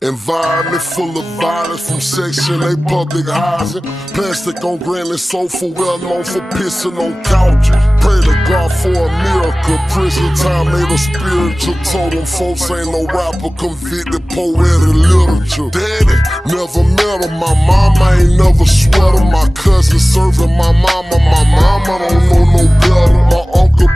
Environment full of violence from Section 8 public housing. Plastic on granite sofa, well known for pissing on couches. Pray to God for a miracle. Prison time made a spiritual totem. Folks ain't no rapper, convicted poetic literature. Daddy, never met her. My mama ain't never sweat her. My cousin serving my mama. My mama don't know no better. My uncle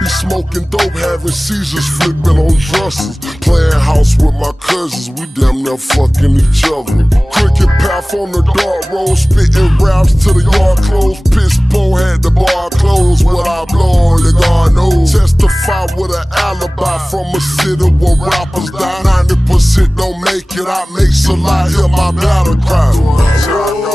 be smoking dope, having seizures, flipping on dressers. Playing house with my we damn near fucking each other. Cricket path on the dark road, spitting raps to the yard closed. Piss pole had the bar closed. What I blow, only God knows. Testify with an alibi from a city where rappers die. 90% don't make it, I make a lot, hear my battle cry.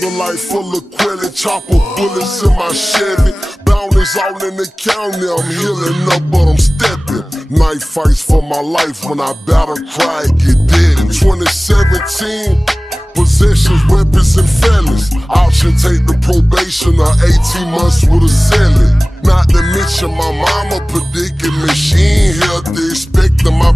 Candlelight full of credit, chopper bullets in my Chevy. Bounties all in the county, I'm healing up, but I'm stepping. Knife fights for my life when I battle cry, get dead. In 2017, possessions, weapons, and felons. Option take the probation of 18 months with a selling. Not to mention my mama predicament, she ain't healthy. Expecting my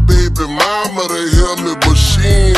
baby mama to hear me, but she ain't.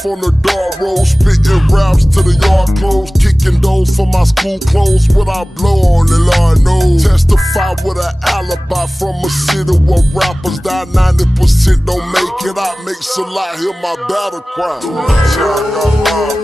Path on the dark road, spitting raps to the yard closed, kicking doors for my school clothes. What I blow on the Lord knows. Testify with an alibi from a city where rappers die 90% don't make it. I make lot, hear my battle cry. See,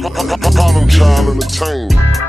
Harlem Child Entertainment.